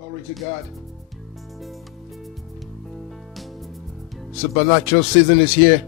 Glory to God. Supernatural season is here.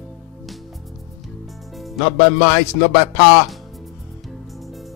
Not by might, not by power,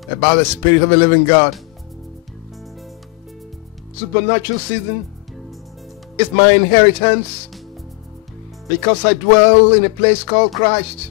but by the Spirit of the living God. Supernatural season is my inheritance because I dwell in a place called Christ,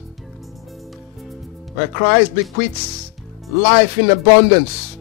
where Christ bequeaths life in abundance,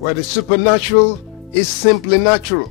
where the supernatural is simply natural.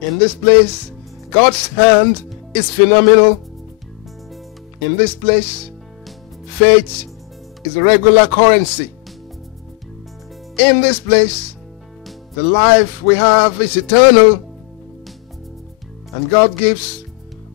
In this place, God's hand is phenomenal. In this place, faith is a regular currency. In this place, the life we have is eternal, and God gives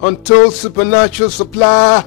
untold supernatural supply.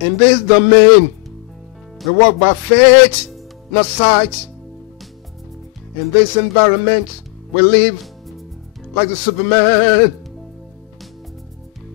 In this domain, we walk by faith, not sight. In this environment, we live like the Superman.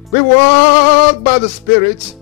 We walk by the Spirit,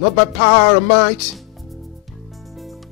not by power or might.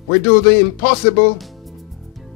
We do the impossible,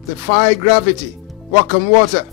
defy gravity, walk on water.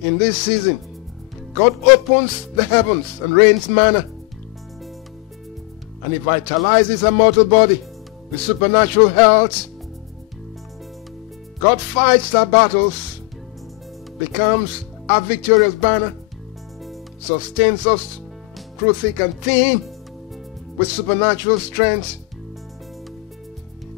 In this season, God opens the heavens and rains manna. And He vitalizes our mortal body with supernatural health. God fights our battles, becomes our victorious banner, sustains us through thick and thin with supernatural strength.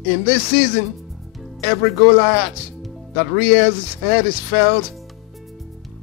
In this season, every Goliath that rears its head is felled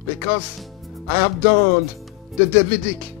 because I have donned the Davidic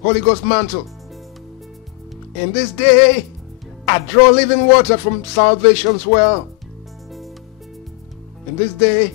Holy Ghost mantle. In this day, I draw living water from salvation's well. In this day,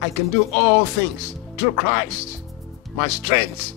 I can do all things through Christ, my strength.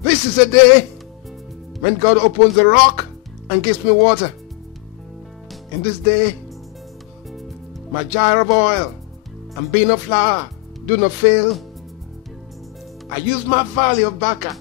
This is a day when God opens the rock and gives me water. In this day, my jar of oil and bean of flour do not fail. I use my valley of Baca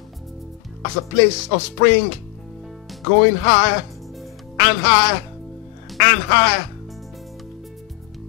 as a place of spring, going higher and higher and higher.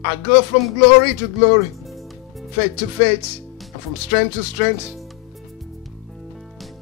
I go from glory to glory, faith to faith, and from strength to strength.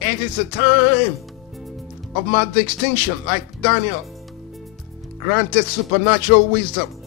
It is a time of my distinction, like Daniel, granted supernatural wisdom.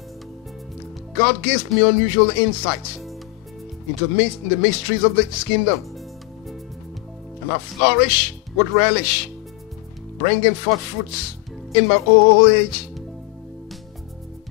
God gives me unusual insight into the mysteries of this kingdom. And I flourish with relish, bringing forth fruits in my old age,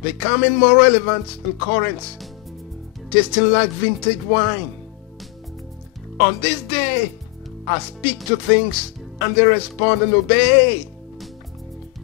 becoming more relevant and current, tasting like vintage wine. On this day, I speak to things and they respond and obey.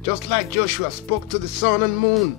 Just like Joshua spoke to the sun and moon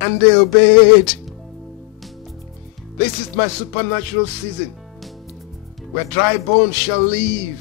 and they obeyed. This is my supernatural season where dry bones shall live,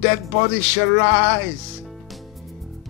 dead bodies shall rise,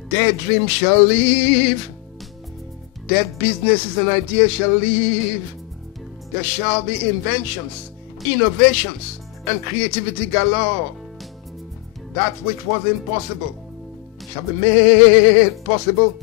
dead dreams shall live, dead businesses and ideas shall live. There shall be inventions, innovations, and creativity galore. That which was impossible shall be made possible.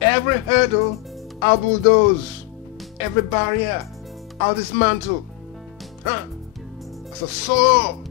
Every hurdle I'll bulldoze, every barrier I'll dismantle. Huh? As a soar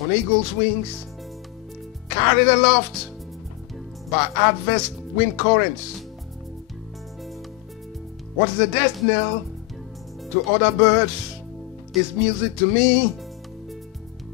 on eagle's wings, carried aloft by adverse wind currents. What is a death knell to other birds is music to me,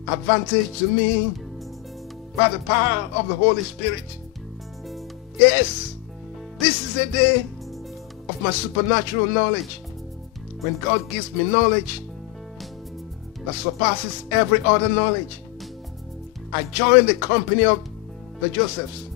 advantage to me, by the power of the Holy Spirit. Yes, this is a day of my supernatural knowledge. When God gives me knowledge that surpasses every other knowledge, I join the company of the Josephs.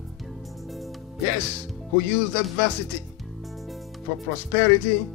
Yes, who used adversity for prosperity.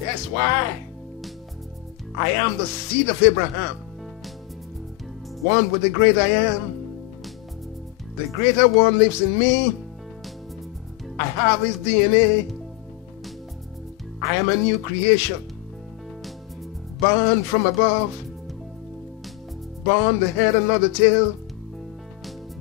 That's why? I am the seed of Abraham, one with the great I am. The greater one lives in me. I have his DNA. I am a new creation, born from above, born the head and not the tail,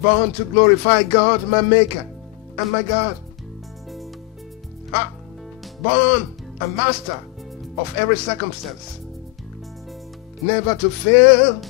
born to glorify God, my Maker, and my God. Born a master of every circumstance, never to fail,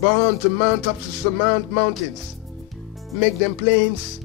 born to mount up to surmount mountains, make them plains.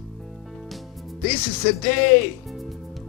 This is a day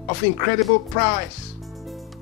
of incredible price,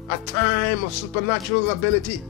a time of supernatural ability.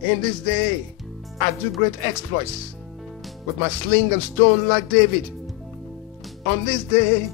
In this day, I do great exploits with my sling and stone like David. On this day,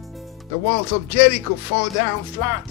the walls of Jericho fall down flat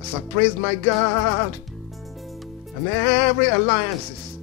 as I praise my God, and every alliances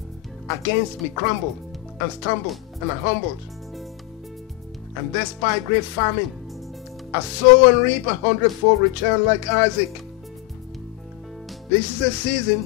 against me crumble and stumble and are humbled. And despite great famine, I sow and reap a hundredfold return like Isaac. This is a season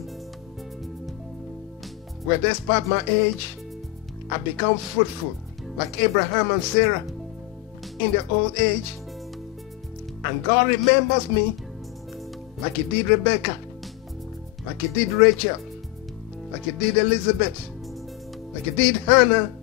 where despite my age, I become fruitful like Abraham and Sarah in their old age. And God remembers me like He did Rebecca, like He did Rachel, like He did Elizabeth, like He did Hannah.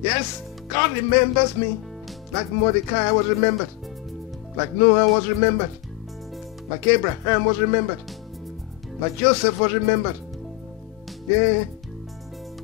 Yes, God remembers me like Mordecai was remembered, like Noah was remembered, like Abraham was remembered, like Joseph was remembered. Yeah,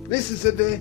this is a day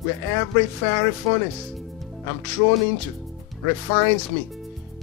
where every fiery furnace I'm thrown into refines me,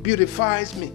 beautifies me,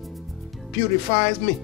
purifies me,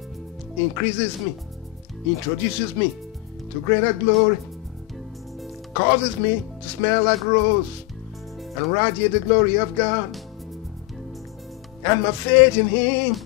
increases me, introduces me to greater glory, causes me to smell like rose and radiate the glory of God. And my faith in Him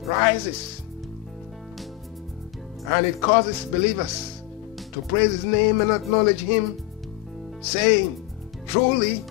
rises. And it causes believers to praise His name and acknowledge Him, saying, Truly,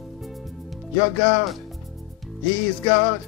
your God, He is God,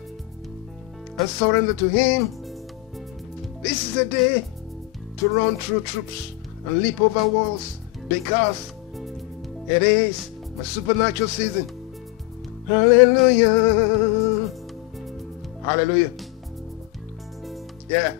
and surrender to Him. This is a day to run through troops and leap over walls because it is my supernatural season. Hallelujah. Hallelujah. Yeah.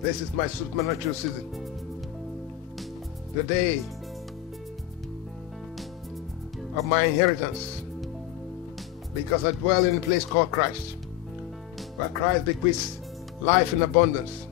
This is my supernatural season. The day of my inheritance. Because I dwell in a place called Christ. Where Christ bequeaths life in abundance.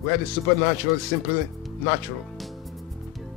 Where the supernatural is simply natural.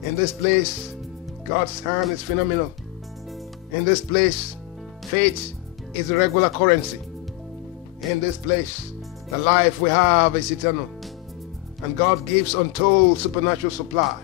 In this place, God's hand is phenomenal. In this place, faith is a regular currency. In this place, the life we have is eternal. And God gives untold supernatural supply.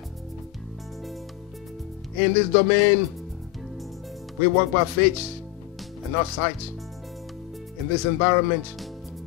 In this domain, we walk by faith and not sight. In this environment,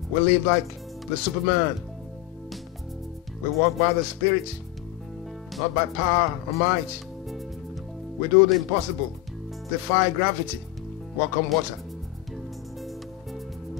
we live like the Superman. We walk by the Spirit, not by power or might. We do the impossible, defy gravity, walk on water.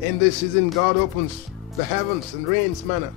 In this season, God opens the heavens and rains manna,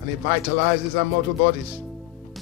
and He vitalizes our mortal bodies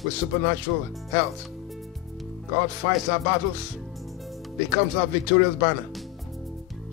with supernatural health. God fights our battles, becomes our victorious banner,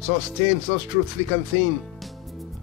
sustains us through thick and thin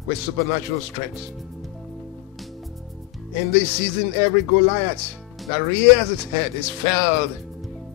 with supernatural strength. In this season, every Goliath that rears its head is felled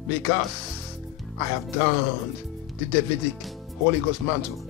because I have donned the Davidic Holy Ghost mantle.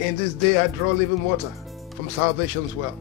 In this day I draw living water from salvation's well.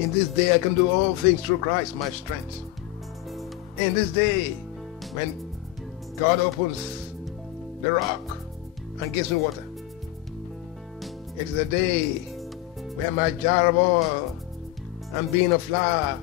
In this day I can do all things through Christ, my strength. In this day, when God opens the rock and gives me water, it is a day where my jar of oil and bean of flour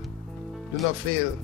do not fail.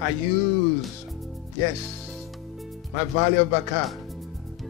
I use, yes, my valley of Baca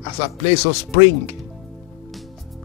as a place of spring,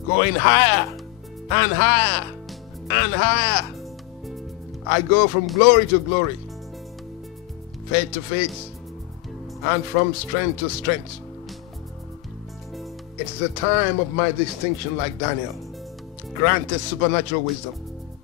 going higher and higher and higher. I go from glory to glory, faith to faith, and from strength to strength. It is a time of my distinction, like Daniel. Granted supernatural wisdom.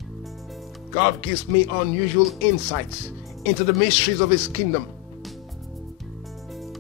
God gives me unusual insights into the mysteries of His kingdom.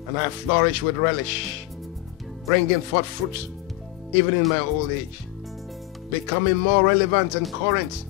And I flourish with relish, bringing forth fruit even in my old age, becoming more relevant and current,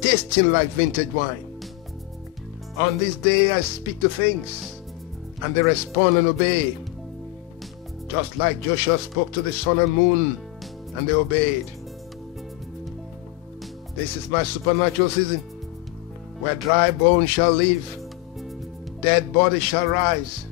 tasting like vintage wine. On this day, I speak to things, and they respond and obey. Just like Joshua spoke to the sun and moon and they obeyed. This is my supernatural season where dry bones shall live, dead bodies shall rise,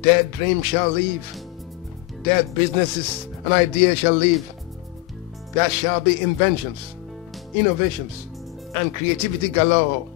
dead dreams shall live, dead businesses and ideas shall live. There shall be inventions, innovations, and creativity galore.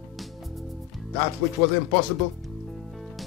That which was impossible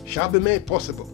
shall be made possible.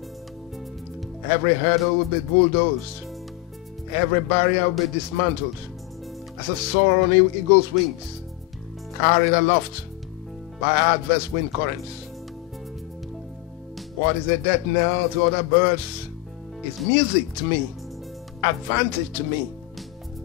Every hurdle will be bulldozed. Every barrier will be dismantled as a soar on eagle's wings, carried aloft by adverse wind currents. What is a death knell to other birds is music to me, advantage to me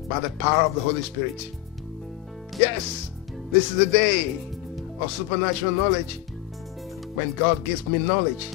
by the power of the Holy Spirit. Yes, this is a day of supernatural knowledge when God gives me knowledge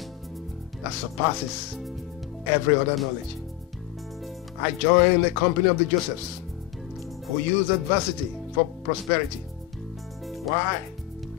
that surpasses every other knowledge. I join the company of the Josephs who use adversity for prosperity. Why?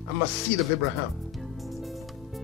I'm a seed of Abraham,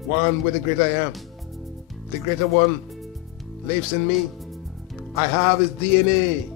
one with the greater I am. The greater one lives in me. I have his DNA.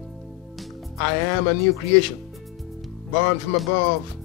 I am a new creation, born from above,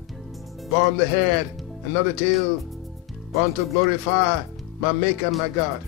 born the head and not the tail, born to glorify my Maker and my God,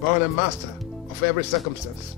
born a master of every circumstance,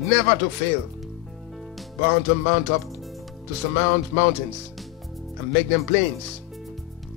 never to fail, bound to mount up, to surmount mountains and make them plains.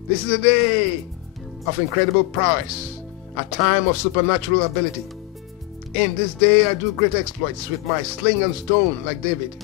This is a day of incredible prowess, a time of supernatural ability. In this day I do great exploits with my sling and stone like David.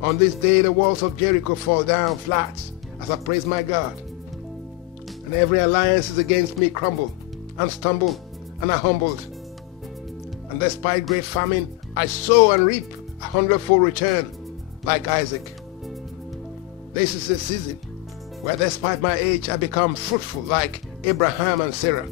On this day the walls of Jericho fall down flat as I praise my God. And every alliance is against me crumble and stumble and I humbled. And despite great famine, I sow and reap a hundredfold return like Isaac. This is the season where despite my age I become fruitful like Abraham and Sarah.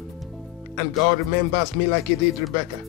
And God remembers me like he did Rebecca,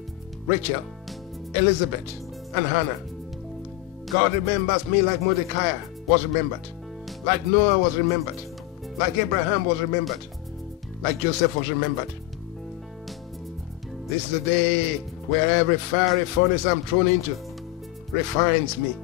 Rachel, Elizabeth, and Hannah. God remembers me like Mordecai was remembered, like Noah was remembered, like Abraham was remembered, like Joseph was remembered. This is the day where every fiery furnace I'm thrown into refines me,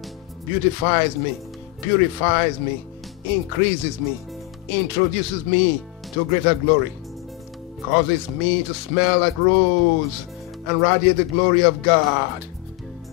beautifies me, purifies me, increases me, introduces me to greater glory, causes me to smell like rose and radiate the glory of God.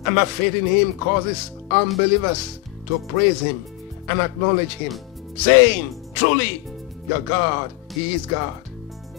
And my faith in Him causes unbelievers to praise Him and acknowledge Him, saying, Truly, your God, He is God,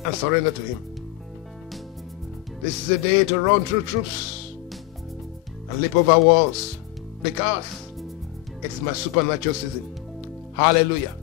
and surrender to Him. This is a day to run through troops and leap over walls because it is my supernatural season. Hallelujah.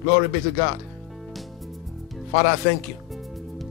Glory be to God. Father, I thank you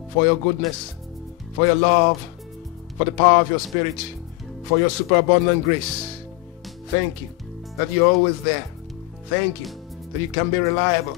for your goodness, for your love, for the power of your spirit, for your superabundant grace. Thank you that you're always there. Thank you that you can be reliable.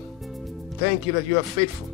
Thank you that you are faithful.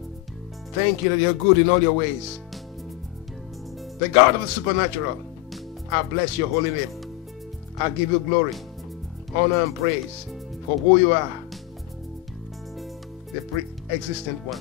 Thank you that you're good in all your ways the God of the supernatural, I bless your holy name. I give you glory, honor, and praise for who you are, the pre existent one,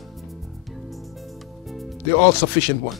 the all sufficient one.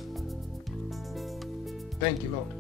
Thank you, Lord.